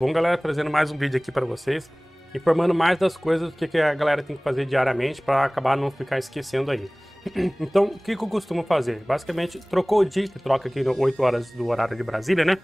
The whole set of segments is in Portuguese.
Bom, galera, trazendo mais um vídeo aqui para vocês, informando mais das coisas que, que a galera tem que fazer diariamente para acabar não ficar esquecendo aí. então, o que, eu costumo fazer? Basicamente, trocou o dia, que troca aqui no 8 horas do horário de Brasília, né?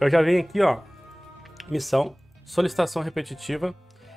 Eu já venho aqui, ó, missão, solicitação repetitiva.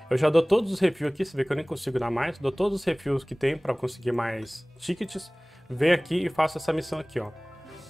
Eu já dou todos os refis aqui, você vê que eu nem consigo dar mais. Dou todos os refis que tem para conseguir mais tickets. Venho aqui e faço essa missão aqui, ó.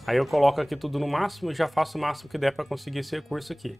Aí eu coloco aqui tudo no máximo e já faço o máximo que der para conseguir esse recurso aqui.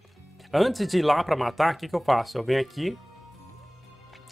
Antes de ir lá para matar, o que, que eu faço? Eu venho aqui,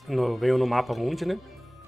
no, venho no mapa mundi, né?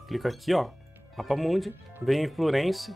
Clico aqui, ó, mapa mundi, venho em Florence,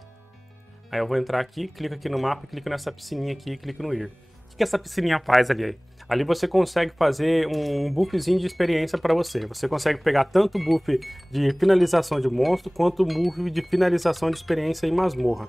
aí eu vou entrar aqui, clico aqui no mapa, clico nessa piscininha aqui e clico no ir. O que, que essa piscininha faz ali? Ali você consegue fazer um buffzinho de experiência para você. Você consegue pegar tanto buff de finalização de monstro, quanto buff de finalização de experiência em masmorra.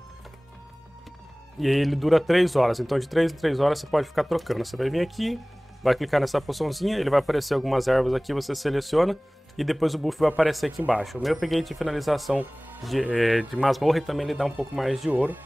E ele dura 3 horas, então de 3 em 3 horas você pode ficar trocando. Você vai vir aqui, vai clicar nessa poçãozinha, ele vai aparecer algumas ervas aqui, você seleciona e depois o buff vai aparecer aqui embaixo. O meu eu peguei de finalização de, é, de masmorra e também ele dá um pouco mais de ouro,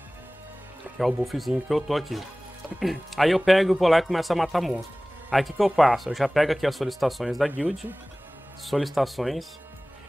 que é o buffzinho que eu tô aqui. Aí eu pego, vou lá e começo a matar monstro. Aí o que, que eu faço? Eu já pego aqui as solicitações da guild, solicitações,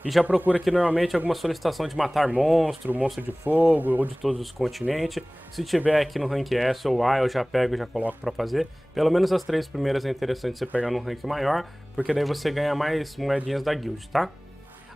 e já procura aqui normalmente alguma solicitação de matar monstro, monstro de fogo ou de todos os continentes. Se tiver aqui no rank S ou A, eu já pego e já coloco para fazer. Pelo menos as três primeiras é interessante você pegar no rank maior, porque daí você ganha mais moedinhas da guild, tá?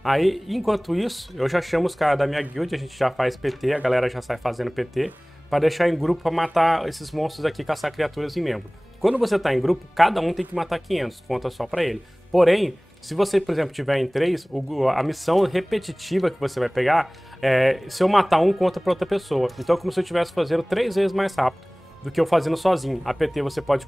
Aí, enquanto isso, eu já chamo os caras da minha guild, a gente já faz PT, a galera já sai fazendo PT, para deixar em grupo para matar esses monstros aqui, caçar criaturas em membro. Quando você está em grupo, cada um tem que matar 500, conta só para ele. Porém, se você, por exemplo, tiver em três, a missão repetitiva que você vai pegar, é, se eu matar um, conta para outra pessoa. Então é como se eu estivesse fazendo três vezes mais rápido do que eu fazendo sozinho. A PT você pode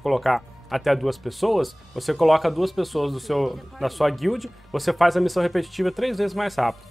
colocar até duas pessoas, você coloca duas pessoas do seu, na sua guild, você faz a missão repetitiva três vezes mais rápido.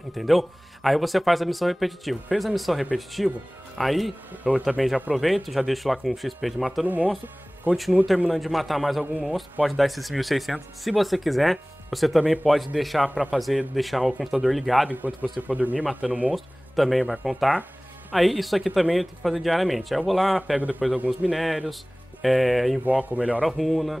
Entendeu? Aí você faz a missão repetitiva. Fez a missão repetitiva, aí eu também já aproveito, já deixo lá com um XP de matando um monstro, Continuo terminando de matar mais algum monstro, pode dar esses 1600 se você quiser. Você também pode deixar para fazer, deixar o computador ligado enquanto você for dormir matando o monstro, também vai contar. Aí isso aqui também eu tenho que fazer diariamente. Aí eu vou lá, pego depois alguns minérios, é, invoco, melhoro a runa,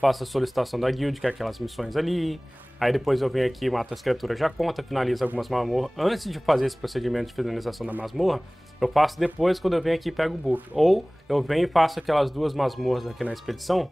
faço a solicitação da guild, que é aquelas missões ali. Aí depois eu venho aqui, mato as criaturas, já conta, finalizo algumas masmorras. Antes de fazer esse procedimento de finalização da masmorra, eu faço depois quando eu venho aqui e pego o buff. Ou eu venho e faço aquelas duas masmorras aqui na expedição.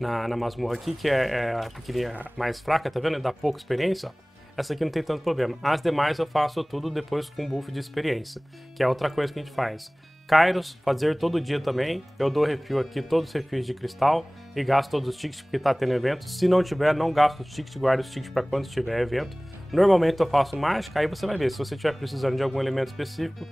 Na, na masmorra aqui, que é, é a pequenininha mais fraca, tá vendo? Dá pouca experiência. Essa aqui não tem tanto problema. As demais eu faço tudo depois com buff de experiência, que é outra coisa que a gente faz. Kairos, fazer todo dia também. Eu dou refil aqui, todos os refis de cristal e gasto todos os tickets porque tá tendo evento. Se não tiver, não gasto os tickets, guardo os tickets para quando tiver evento. Normalmente eu faço mágica, aí você vai ver. Se você estiver precisando de algum elemento específico,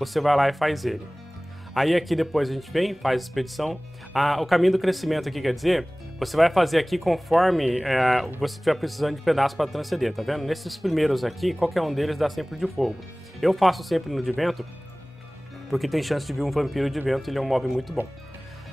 você vai lá e faz ele. Aí aqui depois a gente vem, faz expedição. Ah, o caminho do crescimento aqui quer dizer, você vai fazer aqui conforme é, você estiver precisando de pedaço para transcender, tá vendo? Nesses primeiros aqui, qualquer um deles dá sempre de fogo. Eu faço sempre no de vento, porque tem chance de vir um vampiro de vento, ele é um mob muito bom.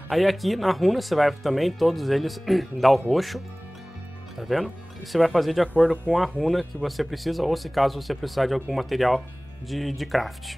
Aí aqui na runa você vai também, todos eles dá o roxo, tá vendo? E você vai fazer de acordo com a runa que você precisa, ou se caso você precisar de algum material de, de craft.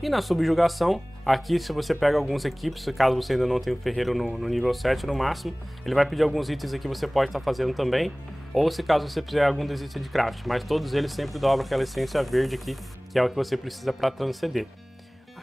E na subjugação, aqui se você pega alguns equipes, caso você ainda não tenha o ferreiro no, no nível 7 no máximo, ele vai pedir alguns itens aqui que você pode estar fazendo também, ou se caso você precisar algum desista de craft, mas todos eles sempre dobram aquela essência verde aqui, que é o que você precisa para transcender.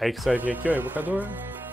Aí que você vai vir aqui, ó, evocador,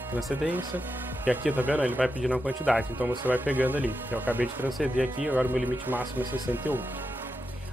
transcendência. E aqui, tá vendo? Ele vai pedindo uma quantidade. Então você vai pegando ali. Eu acabei de transcender aqui, agora o meu limite máximo é 68.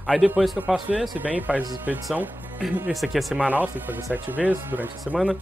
Aí depois que eu faço esse, vem, faz expedição. Esse aqui é semanal, você tem que fazer 7 vezes durante a semana.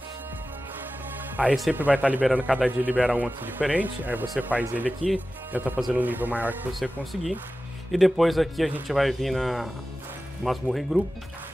Aí sempre vai estar liberando, cada dia libera um aqui diferente. Aí você faz ele aqui, tenta fazer no nível maior que você conseguir. E depois aqui a gente vai vir na masmorra em grupo.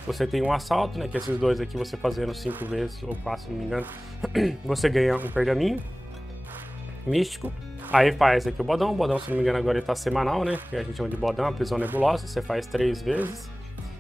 Você tem um assalto, né? Que esses dois aqui você fazendo cinco vezes, ou quatro, se não me engano, você ganha um pergaminho místico. Aí faz aqui o bodão. O bodão, se não me engano, agora ele tá semanal, né? Que a gente chama de bodão, a prisão nebulosa. Você faz três vezes.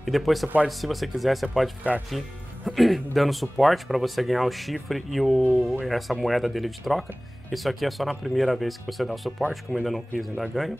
E depois você pode, se você quiser, você pode ficar aqui dando suporte para você ganhar o chifre e o, essa moeda dele de troca. Isso aqui é só na primeira vez que você dá o suporte, como ainda não fiz, ainda ganho.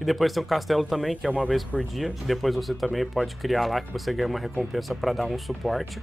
E depois tem o castelo também, que é uma vez por dia. E depois você também pode criar lá que você ganha uma recompensa para dar um suporte.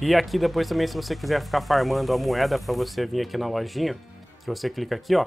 E aqui depois também, se você quiser ficar farmando a moeda para você vir aqui na lojinha, que você clica aqui, ó.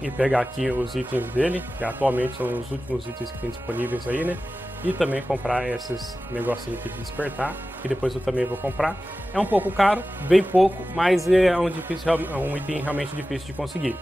e pegar aqui os itens dele, que atualmente são os últimos itens que tem disponíveis aí, né? E também comprar esses negocinhos aqui de despertar, que depois eu também vou comprar. É um pouco caro, bem pouco, mas é um, difícil, é um item realmente difícil de conseguir.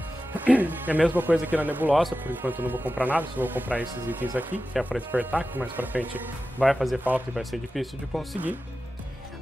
É a mesma coisa aqui na nebulosa, por enquanto eu não vou comprar nada, só vou comprar esses itens aqui, que é para despertar, que mais pra frente vai fazer falta e vai ser difícil de conseguir.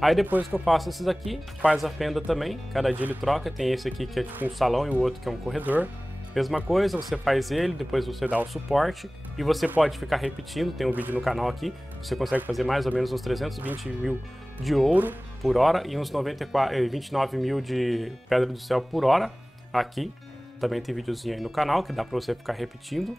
Aí depois que eu faço esses aqui, faz a fenda também, cada dia ele troca, tem esse aqui que é tipo um salão e o outro que é um corredor. Mesma coisa, você faz ele, depois você dá o suporte e você pode ficar repetindo. Tem um vídeo no canal aqui, você consegue fazer mais ou menos uns 320 mil de ouro por hora e uns 94, 29 eh, mil de pedra do céu por hora aqui. Também tem videozinho aí no canal que dá para você ficar repetindo.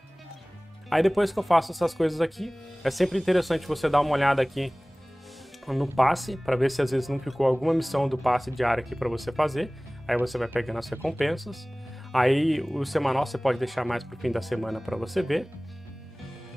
Aí depois que eu faço essas coisas aqui, é sempre interessante você dar uma olhada aqui no passe para ver se às vezes não ficou alguma missão do passe diário aqui para você fazer. Aí você vai pegando as recompensas. Aí o semanal você pode deixar mais para o fim da semana para você ver.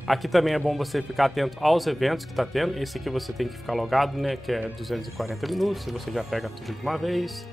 Aqui também é bom você ficar atento aos eventos que está tendo. Esse aqui você tem que ficar logado, né? Que é 240 minutos. Você já pega tudo de uma vez.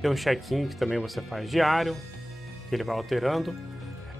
Tem um check-in que também você faz diário, que ele vai alterando.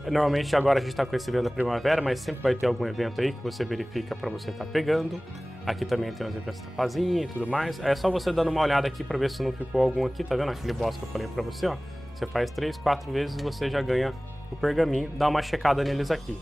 Normalmente agora a gente está com esse evento da primavera, mas sempre vai ter algum evento aí que você verifica para você estar tá pegando. Aqui também tem os eventos da fazinha e tudo mais. É só você dando uma olhada aqui para ver se não ficou algum aqui, tá vendo? Aquele boss que eu falei para você, ó. Você faz 3, 4 vezes e você já ganha o pergaminho. Dá uma checada neles aqui.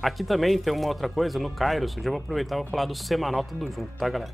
Aqui também tem uma outra coisa, no Kairos, eu já vou aproveitar e vou falar do semanal tudo junto, tá galera?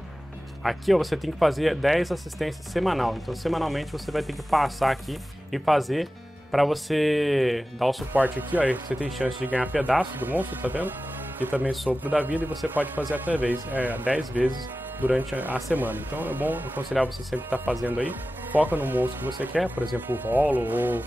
Aqui ó, você tem que fazer 10 assistências semanal, então semanalmente você vai ter que passar aqui e fazer para você dar o suporte aqui, ó, você tem chance de ganhar pedaço do monstro, tá vendo? E também sopro da vida e você pode fazer até vez, é, 10 vezes durante a semana. Então é bom aconselhar você sempre estar tá fazendo aí foca no monstro que você quer, por exemplo, o Rolo, ou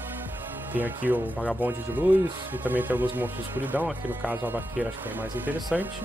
tem aqui o Vagabonde de Luz, e também tem alguns monstros de escuridão, aqui no caso a Vaqueira acho que é mais interessante.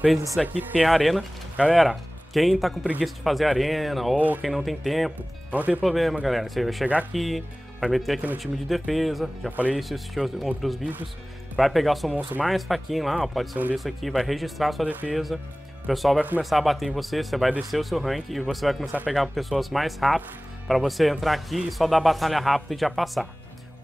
Fez isso aqui, tem a arena. Galera, quem tá com preguiça de fazer arena, ou quem não tem tempo, não tem problema, galera. Você vai chegar aqui, vai meter aqui no time de defesa, já falei isso em outros vídeos, vai pegar o seu monstro mais faquinho lá, pode ser um desse aqui, vai registrar a sua defesa, o pessoal vai começar a bater em você, você vai descer o seu rank e você vai começar a pegar pessoas mais rápido para você entrar aqui e só dar batalha rápida e já passar.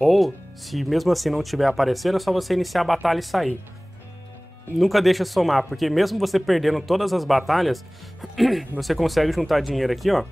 Ou, se mesmo assim não tiver aparecendo, é só você iniciar a batalha e sair. Nunca deixa somar, porque mesmo você perdendo todas as batalhas, você consegue juntar dinheiro aqui, ó,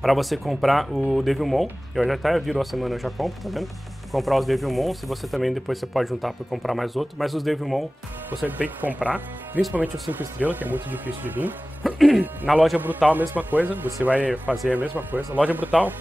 para você comprar o Devilmon. Eu já até virou a semana, eu já compro, tá vendo? Comprar os Devilmon, se você também depois você pode juntar para comprar mais outro, mas os Devilmon você tem que comprar, principalmente os 5 estrelas, que é muito difícil de vir. Na loja Brutal a mesma coisa, você vai fazer a mesma coisa. Loja Brutal,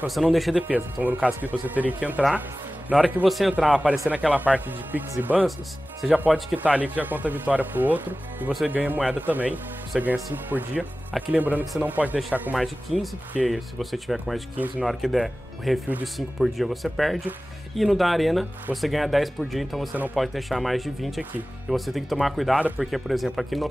você não deixa defesa, então no caso que você teria que entrar, na hora que você entrar, aparecer naquela parte de Pix e Bans, você já pode quitar ali que já conta vitória pro outro e você ganha moeda também. Você ganha 5 por dia. Aqui lembrando que você não pode deixar com mais de 15, porque se você tiver com mais de 15, na hora que der o refil de 5 por dia você perde. E no da arena você ganha 10 por dia, então você não pode deixar mais de 20 aqui. E você tem que tomar cuidado, porque, por exemplo, aqui no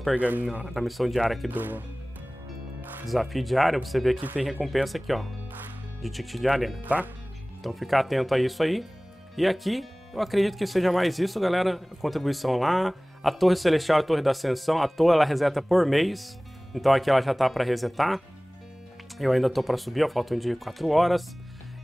pergaminho, na, na missão diária aqui do desafio diário, você vê que tem recompensa aqui, ó, de ticket de arena, tá? Então ficar atento a isso aí. E aqui, eu acredito que seja mais isso, galera. Contribuição lá. A Torre Celestial e a Torre da Ascensão. A torre ela reseta por mês. Então aqui ela já está para resetar. Eu ainda estou para subir, faltam de 4 horas.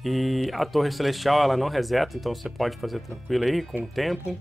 E a Torre Celestial ela não reseta, então você pode fazer tranquilo aí com o tempo.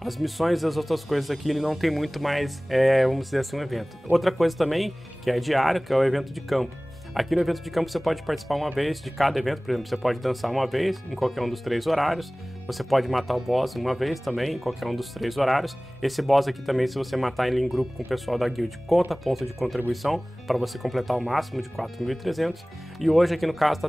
As missões e as outras coisas aqui, ele não tem muito mais, é, vamos dizer assim, um evento. Outra coisa também, que é diário, que é o evento de campo. Aqui no evento de campo você pode participar uma vez de cada evento, por exemplo, você pode dançar uma vez em qualquer um dos três horários, você pode matar o boss uma vez também em qualquer um dos três horários. Esse boss aqui também, se você matar ele em grupo com o pessoal da guild, conta ponto de contribuição para você completar o máximo de 4.300. E hoje aqui no caso está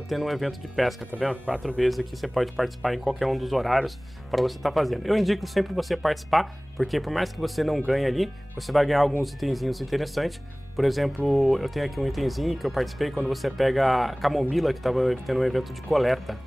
tendo um evento de pesca, tá vendo? Quatro vezes aqui você pode participar em qualquer um dos horários para você estar tá fazendo. Eu indico sempre você participar, porque por mais que você não ganhe ali, você vai ganhar alguns itenzinhos interessantes por exemplo, eu tenho aqui um itemzinho que eu participei quando você pega a camomila que estava tendo um evento de coleta.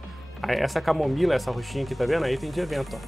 Essa camomila, essa roxinha aqui, tá vendo? É item de evento, ó.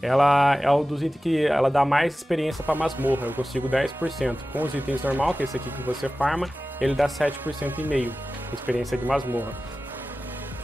Ela é um dos itens que ela dá mais experiência para masmorra. Eu consigo 10%. Com os itens normal, que é esse aqui que você farma, ele dá 7% e meio experiência de masmorra.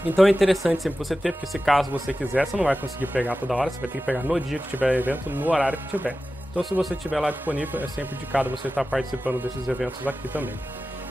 Então é interessante sempre você ter, porque se caso você quiser, você não vai conseguir pegar toda hora, você vai ter que pegar no dia que tiver evento, no horário que tiver. Então, se você estiver lá disponível, é sempre indicado você estar participando desses eventos aqui também.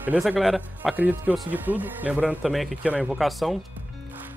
Beleza, galera? Acredito que eu segui tudo. Lembrando também que aqui na invocação,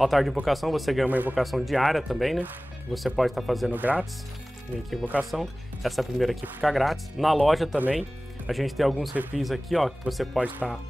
Altar de invocação, você ganha uma invocação diária também, né? Que você pode estar tá fazendo grátis. Aqui invocação. Essa primeira aqui fica grátis. Na loja também, a gente tem alguns refis aqui, ó, que você pode estar tá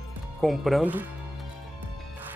comprando.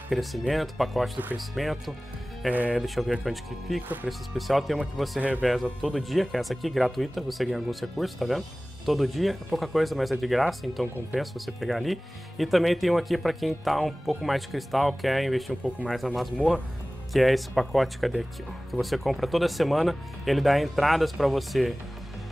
Crescimento, pacote do crescimento. É, deixa eu ver aqui onde que fica. Preço especial. Tem uma que você reveza todo dia, que é essa aqui, gratuita. Você ganha alguns recursos, tá vendo? todo dia, é pouca coisa, mas é de graça, então compensa você pegar ali. E também tem um aqui para quem tá um pouco mais de cristal, quer investir um pouco mais na masmorra, que é esse pacote, cadê aqui, ó, que você compra toda semana, ele dá entradas para você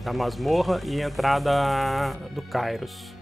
da masmorra e entrada do Kairos.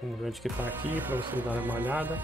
Vamos ver onde que tá aqui para você dar uma olhada.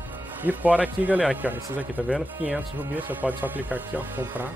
E fora aqui, galera, aqui ó, esses aqui, tá vendo? 500 rubis, você pode só clicar aqui, ó, comprar.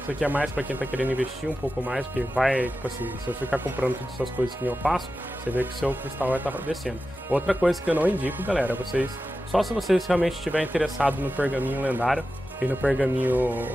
Isso aqui é mais para quem está querendo investir um pouco mais, porque vai, tipo assim, se eu ficar comprando todas essas coisas que eu faço, você vê que o seu cristal vai estar tá descendo. Outra coisa que eu não indico, galera, vocês, só se vocês realmente estiverem interessados no pergaminho lendário e no pergaminho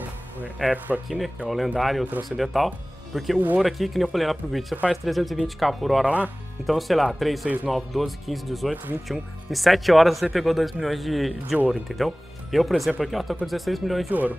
é, épico aqui, né, que é o lendário e o transcendental, porque o ouro aqui, que nem eu falei lá pro vídeo, você faz 320k por hora lá, então, sei lá, 3, 6, 9, 12, 15, 18, 21, em 7 horas você pegou 2 milhões de, de ouro, entendeu? Eu, por exemplo, aqui, ó, tô com 16 milhões de ouro,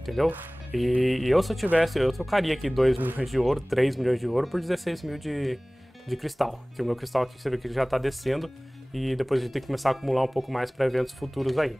entendeu? E, e, eu, se eu tivesse, eu trocaria aqui 2 milhões de ouro, 3 milhões de ouro por 16 mil de, de cristal. Que o meu cristal aqui, você vê que ele já está descendo e depois a gente tem que começar a acumular um pouco mais para eventos futuros aí.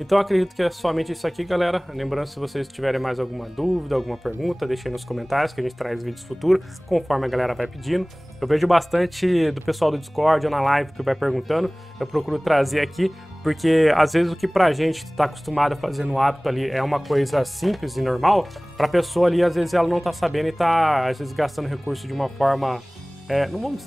Então acredito que é somente isso aqui, galera. Lembrando, se vocês tiverem mais alguma dúvida, alguma pergunta, deixem nos comentários que a gente traz vídeos futuros, conforme a galera vai pedindo. Eu vejo bastante do pessoal do Discord ou na live que vai perguntando. Eu procuro trazer aqui, porque às vezes o que pra gente tá acostumado a fazer no hábito ali é uma coisa simples e normal, pra pessoa ali, às vezes ela não tá sabendo e tá, às vezes, gastando recurso de uma forma, é, não vamos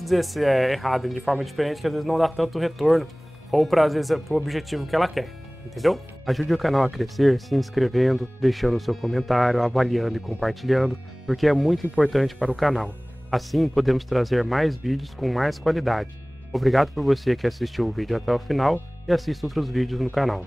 dizer se é errada, de forma diferente, que às vezes não dá tanto retorno, ou para às vezes pro objetivo que ela quer entendeu? Ajude o canal a crescer se inscrevendo, deixando seu comentário, avaliando e compartilhando, porque é muito importante para o canal. Assim podemos trazer mais vídeos com mais qualidade. Obrigado por você que assistiu o vídeo até o final e assista outros vídeos no canal.